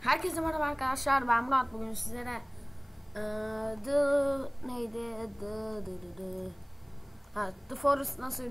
Herkese merhaba arkadaşlar ben Murat bugün sizlere eee, The neydi The The The The ha, The Forest nasıl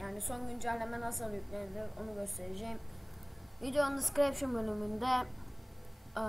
yani son güncelleme nasıl yüklenilir onu göstereceğim. Videonun description bölümünde eee,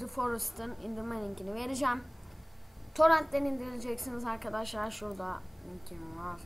The Forest'ın indirme linkini vereceğim. Torrent'ten indireceksiniz arkadaşlar şurada linkim var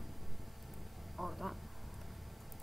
orada.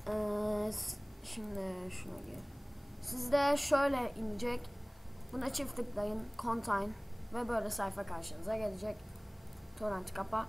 Eee, s- şimdi şuna gir. Sizde şöyle inecek. Buna çift tıklayın. Contain. Ve böyle sayfa karşınıza gelecek. Torrent kapa.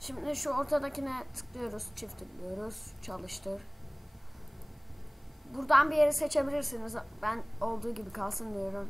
Şimdi şu ortadakine tıklıyoruz. Çift tıklıyoruz. Çalıştır. Buradan bir yeri seçebilirsiniz. Ben olduğu gibi kalsın diyorum.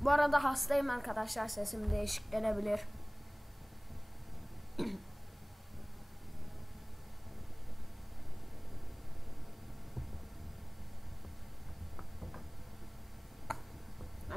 Bu arada hastayım arkadaşlar. Sesim değişik gelebilir.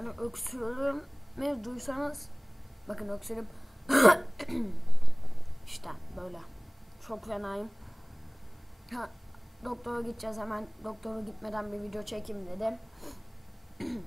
Yani öksürüğümü duysanız bakın öksürüp işte böyle çok fenayım. Ha, doktora gideceğiz hemen doktora gitmeden bir video çekeyim dedim.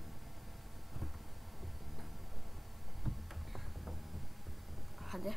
Hadi.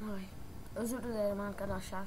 Ay, özür dilerim arkadaşlar.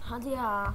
Hadi ya.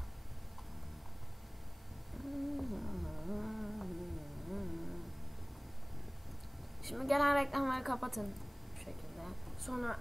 Şimdi gelen reklamları kapatın bu şekilde. Sonra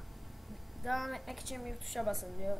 devam etmek için bir tuşa basın diyor.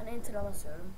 Ben enter'a basıyorum.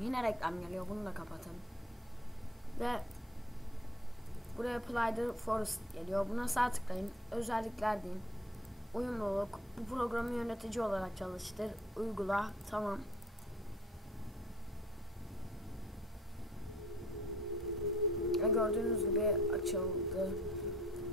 Yine reklam geliyor. Bunu da kapatın. Ve Buraya Apply the Forest geliyor. Buna sağ tıklayın. Özellikler deyin. Uyumluluk. Bu programı yönetici olarak çalıştır. Uygula. Tamam. Ve gördüğünüz gibi açıldı.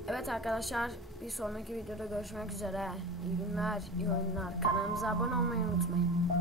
Evet arkadaşlar bir sonraki videoda görüşmek üzere. İyi günler, iyi oyunlar. Kanalımıza abone olmayı unutmayın.